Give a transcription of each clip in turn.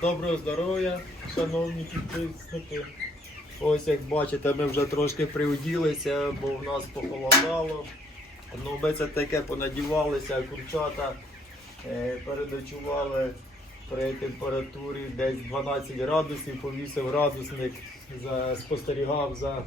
Доброго здоров'я, шановні підписники. Ось як бачите, ми вже трошки приуділися, бо в нас похолодало. Ну, ми це таке понадівалися, курчата е, передочували при температурі десь 12 градусів, повісив градусник, за, спостерігав за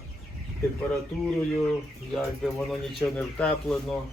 температурою, якби воно нічого не втеплено.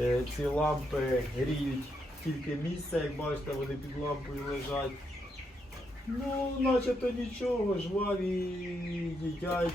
Е, Ці лампи гріють тільки місце, як бачите, вони під лампою лежать. Ну, начебто нічого, жваві їдять,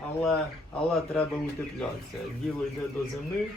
але, але треба утеплятися. Діло йде до зими.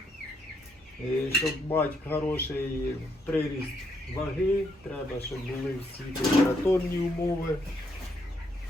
І щоб мати хороший приріст ваги, треба, щоб були всі температурні умови.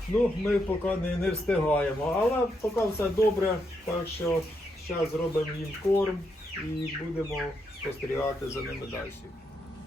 Ну, ми поки не, не встигаємо, але поки все добре, так що зараз зробимо їм корм і будемо спостерігати за ними далі.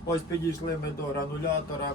Ось підійшли ми до гранулятора.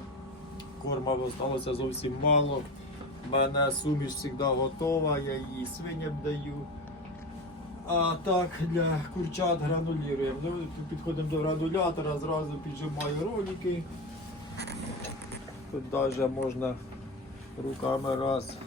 Корма залишилося зовсім мало. У мене суміш завжди готова, я її свиням даю. А так для курчат гранулюємо. Ну, підходимо до гранулятора, зразу піджимаю ролики. Тут навіть можна руками раз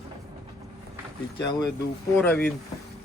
підтягли до упора, він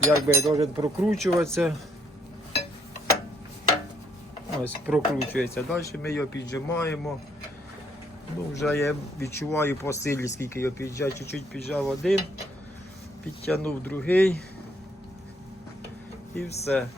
якби має прокручуватися. Ось прокручується. Далі ми його піджимаємо. Вже я відчуваю по силі, скільки його піджав. Чуть-чуть піджав один, підтягнув другий. І все.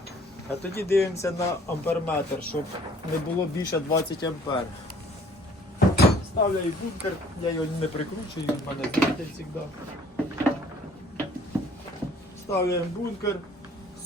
А тоді дивимося на амперметр, щоб не було більше 20 ампер. Ставляю бункер, я його не прикручую, він в мене звідти завжди. Ставляємо бункер.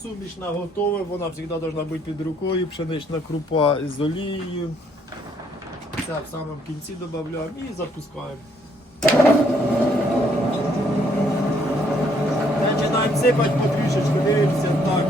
Сумішна готова, вона завжди повинна бути під рукою, пшенична крупа з олією. Це в самому кінці додаємо і запускаємо. Починаємо сипати потрішечку, дивимося так.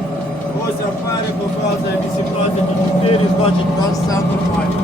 Ось ампери показує 18,4, значить нас все нормально.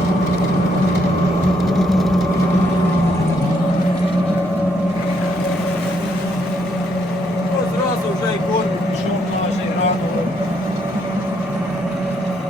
Ось зразу вже і корм пішов наш гранули.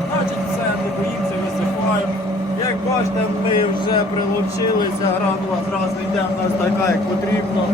Значить все, не боїмося, висипаємо. Як бачите, ми вже прилучилися, гранула зразу йде в нас така, як потрібно.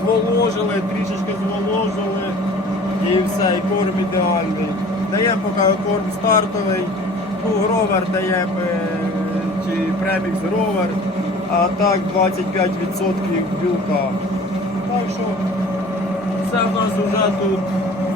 Зволожили, трішечки зволожили і все, і корм ідеальний. Даємо поки корм стартовий, ну гровер даємо е, чи премікс гровер, а так 25% білка. Так що все в нас вже тут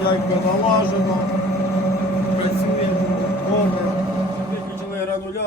якби налажено, працює добре.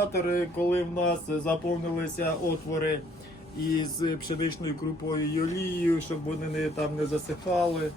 Виключили коли в нас заповнилися отвори із пшеничною крупою і олією, щоб вони не, там не засихали.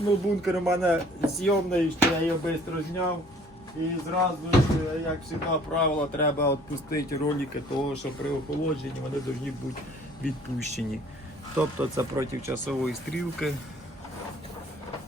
Ну, бункер у мене зйомний, що я його швидко зняв. І зразу, ж, як завжди, правило, треба відпустити ролики, того, що при охолодженні вони повинні бути відпущені. Тобто це проти часової стрілки.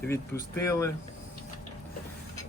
Відпустили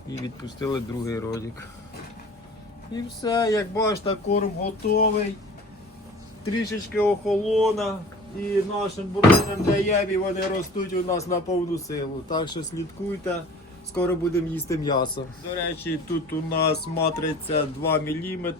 і відпустили другий ролик. І все, як бачите, корм готовий. Трішечки охолона і нашим буронним даємо, і вони ростуть у нас на повну силу. Так що слідкуйте, скоро будемо їсти м'ясо. До речі, тут у нас матриця 2 мм.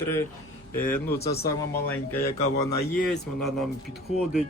Ну, це сама маленька, яка вона є, вона нам підходить.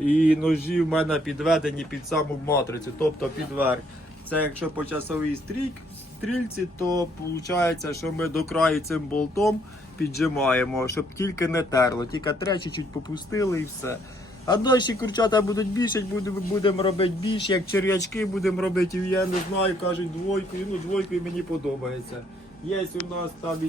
І ножі в мене підведені під саму матрицю, тобто під верх. Це якщо по часовій стрік, стрільці, то виходить, що ми до краю цим болтом піджимаємо, щоб тільки не терло. Тільки треба чуть попустили і все. А далі курчата будуть більше, будемо робити більше, як черв'ячки будемо робити, я не знаю, кажуть двойкою. Ну, двойкою мені подобається. Є у нас там і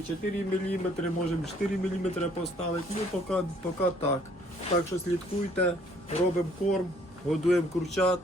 4 мм, можемо 4 мм поставити. Ну, поки, поки так. Так що слідкуйте, робимо корм, годуємо курчат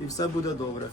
і все буде добре.